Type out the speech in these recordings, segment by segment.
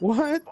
What?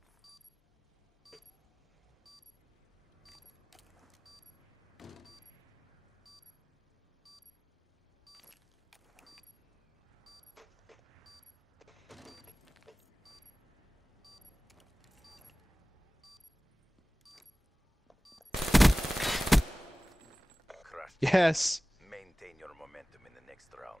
Yes. Maintain your momentum in the next round.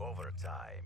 Overtime.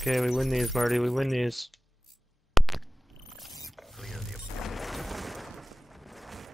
Okay, we win these, Marty. We win these.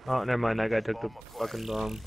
Oh, never mind. That guy took the fucking bomb.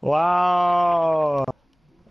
wow!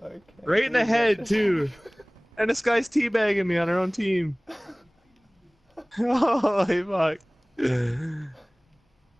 Okay. Right in the head too. And this guy's teabagging me on our own team. Holy fuck.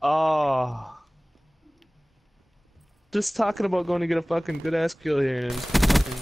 Oh. Just talking about going to get a fucking good ass kill here and fucking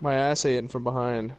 my ass eating from behind.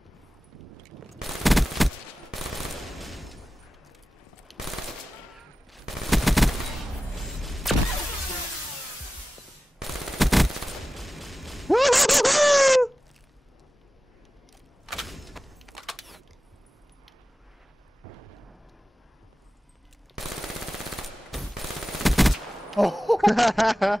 Oh,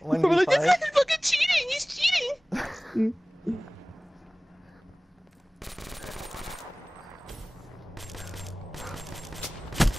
We're like, this guy's fucking cheating! He's cheating!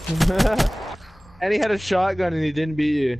and he had a shotgun and he didn't beat you.